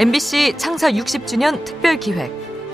MBC 창사 60주년 특별 기획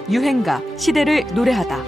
유행가 시대를 노래하다.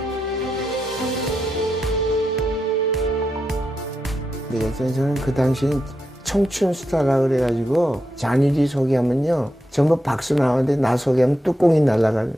네, 저는 그 당시엔 청춘 스타라 그래가지고 잔일이 소개하면요 전부 박수 나오는데 나 소개하면 뚜껑이 날아가요.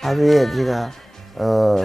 하루에 제가 어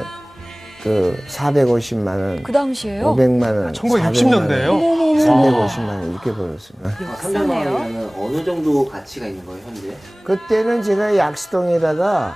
그 450만 원, 그 당시에요? 500만 원, 1960년대예요? 350만 원 이렇게 벌었어요. 300만 원이면 어느 정도 가치가 있는 거예요, 현재? 그때는 제가 약수동에다가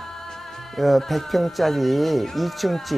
어, 100평짜리 2층 집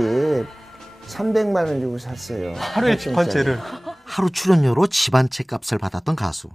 300만 원 주고 샀어요. 하루에 100평짜리. 집한 채를. 하루 출연료로 집한채 값을 받았던 가수.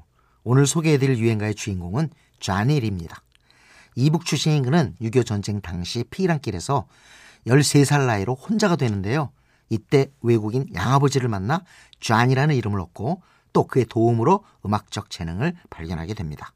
오늘 소개해드릴 유행가의 주인공은 쟈닐입니다. 이북 출신인 그는 6.25 전쟁 당시 피란길에서 13살 나이로 혼자가 되는데요. 이때 외국인 양아버지를 만나 쟈니라는 이름을 얻고 또 그의 도움으로 음악적 재능을 발견하게 됩니다.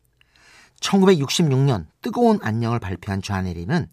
1966년 뜨거운 안녕을 발표한 쟈니리는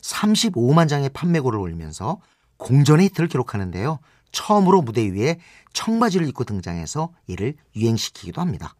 35만 장의 판매고를 올리면서 공전의 히트를 기록하는데요. 처음으로 무대 위에 청바지를 입고 등장해서 이를 유행시키기도 합니다.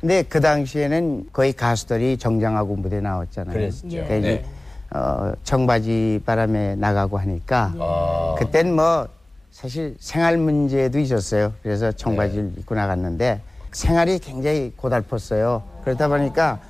근데 그 당시에는 거의 가수들이 정장하고 무대 나왔잖아요. 그랬었죠. 그러니까 네. 어, 청바지 바람에 나가고 하니까 그땐 뭐 사실 생활 문제도 있었어요. 그래서 청바지를 입고 나갔는데 생활이 굉장히 고달팠어요. 그러다 보니까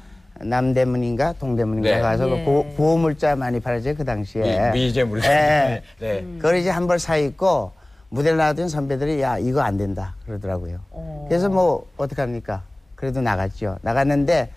남대문인가 동대문인가 네. 가서 그 보, 보호물자 많이 팔았죠 그 당시에. 미, 미제 물. 예. 네. 그걸 이제 한 벌 사 입고 무대를 나왔던 선배들이 야 이거 안 된다 그러더라고요. 그래서 뭐 어떡합니까? 그래도 나갔죠. 나갔는데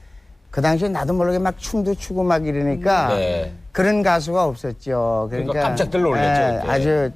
그 당시에 나도 모르게 막 춤도 추고 막 이러니까 네. 그런 가수가 없었죠. 그러니까, 그러니까 깜짝 들러올렸죠, 예, 그때. 아주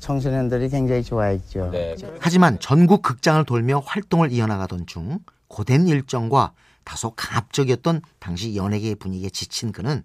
청소년들이 굉장히 좋아했죠. 네. 하지만 전국 극장을 돌며 활동을 이어나가던 중 고된 일정과 다소 강압적이었던 당시 연예계의 분위기에 지친 그는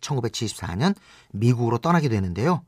1974년 미국으로 떠나게 되는데요.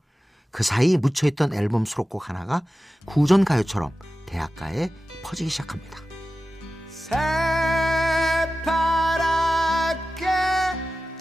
그 사이 묻혀있던 앨범 수록곡 하나가 구전 가요처럼 대학가에 퍼지기 시작합니다.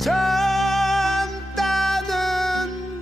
젊다는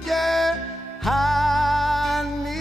게 한미천인데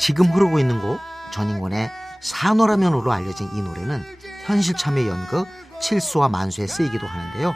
지금 흐르고 있는 곡 전인권의 산호라면으로 알려진 이 노래는 현실 참여 연극 칠수와 만수에 쓰이기도 하는데요.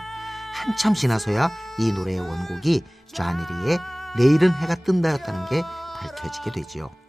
한참 지나서야 이 노래의 원곡이 쟈니리의 내일은 해가 뜬다였다는 게 밝혀지게 되지요.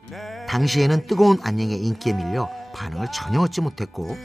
당시에는 뜨거운 안녕의 인기에 밀려 반응을 전혀 얻지 못했고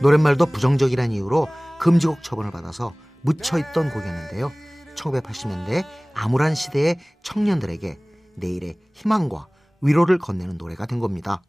노랫말도 부정적이라는 이유로 금지곡 처분을 받아서 묻혀있던 곡이었는데요. 1980년대 암울한 시대의 청년들에게 내일의 희망과 위로를 건네는 노래가 된 겁니다.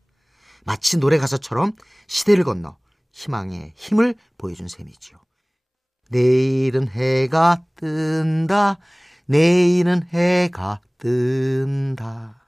마치 노래 가사처럼 시대를 건너 희망의 힘을 보여준 셈이지요. 내일은 해가 뜬다. 내일은 해가 뜬다.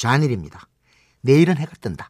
잔일입니다. 내일은 해가 뜬다.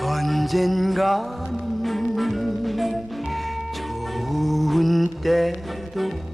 언젠가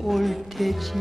올 테지.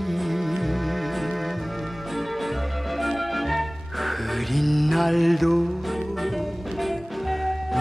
흐린 날도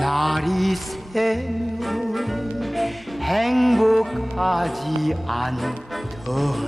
날이 새면 행복하지 않던가.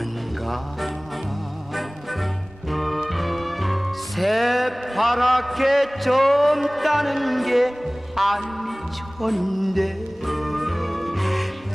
새파랗게 젊다는 게 한미천인데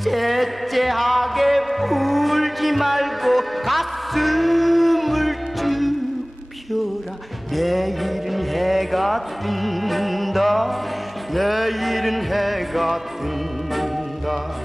째째하게 울지 말고 가슴을 쭉 펴라. 내일은 해가 뜬다. 내일은 해가 뜬다.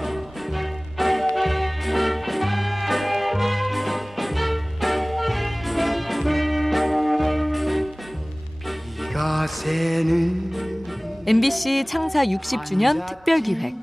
MBC 창사 60주년 특별 기획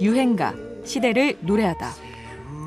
유행가 시대를 노래하다.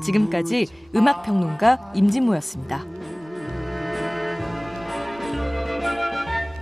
지금까지 음악 평론가 임진모였습니다.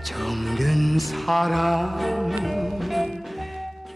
정든 사람